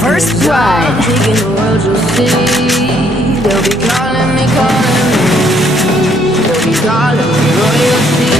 First blood. They'll be calling me, calling me. They'll be calling me royalty.